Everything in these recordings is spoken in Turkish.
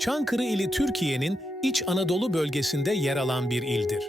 Çankırı ili Türkiye'nin İç Anadolu bölgesinde yer alan bir ildir.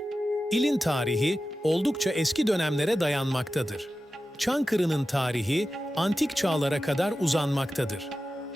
İlin tarihi oldukça eski dönemlere dayanmaktadır. Çankırı'nın tarihi antik çağlara kadar uzanmaktadır.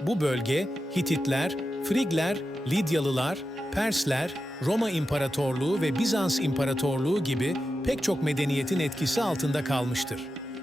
Bu bölge Hititler, Frigler, Lidyalılar, Persler, Roma İmparatorluğu ve Bizans İmparatorluğu gibi pek çok medeniyetin etkisi altında kalmıştır.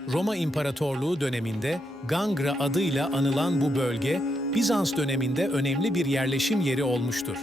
Roma İmparatorluğu döneminde Gangra adıyla anılan bu bölge, Bizans döneminde önemli bir yerleşim yeri olmuştur.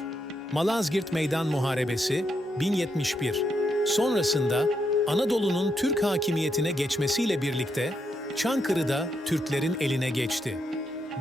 Malazgirt Meydan Muharebesi 1071. Sonrasında Anadolu'nun Türk hakimiyetine geçmesiyle birlikte Çankırı da Türklerin eline geçti.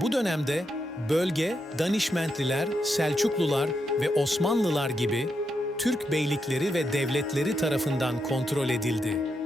Bu dönemde bölge Danişmentliler, Selçuklular ve Osmanlılar gibi Türk beylikleri ve devletleri tarafından kontrol edildi.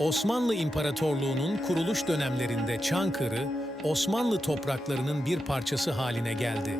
Osmanlı İmparatorluğu'nun kuruluş dönemlerinde Çankırı, Osmanlı topraklarının bir parçası haline geldi.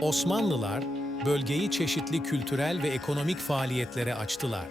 Osmanlılar, bölgeyi çeşitli kültürel ve ekonomik faaliyetlere açtılar.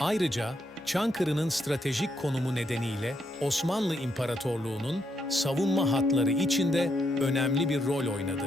Ayrıca Çankırı'nın stratejik konumu nedeniyle Osmanlı İmparatorluğu'nun savunma hatları içinde önemli bir rol oynadı.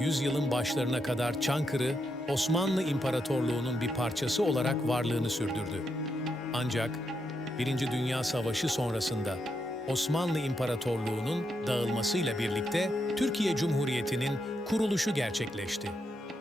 Yüzyılın başlarına kadar Çankırı, Osmanlı İmparatorluğu'nun bir parçası olarak varlığını sürdürdü. Ancak Birinci Dünya Savaşı sonrasında Osmanlı İmparatorluğu'nun dağılmasıyla birlikte Türkiye Cumhuriyeti'nin kuruluşu gerçekleşti.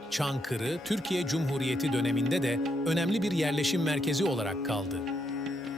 Çankırı, Türkiye Cumhuriyeti döneminde de önemli bir yerleşim merkezi olarak kaldı.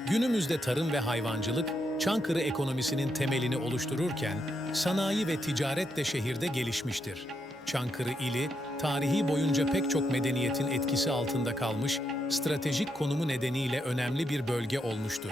Günümüzde tarım ve hayvancılık Çankırı ekonomisinin temelini oluştururken sanayi ve ticaret de şehirde gelişmiştir. Çankırı ili tarihi boyunca pek çok medeniyetin etkisi altında kalmış, stratejik konumu nedeniyle önemli bir bölge olmuştur.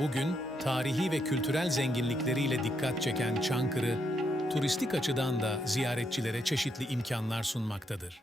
Bugün tarihi ve kültürel zenginlikleriyle dikkat çeken Çankırı, turistik açıdan da ziyaretçilere çeşitli imkanlar sunmaktadır.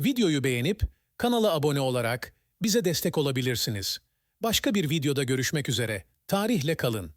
Videoyu beğenip kanala abone olarak bize destek olabilirsiniz. Başka bir videoda görüşmek üzere. Tarihle kalın.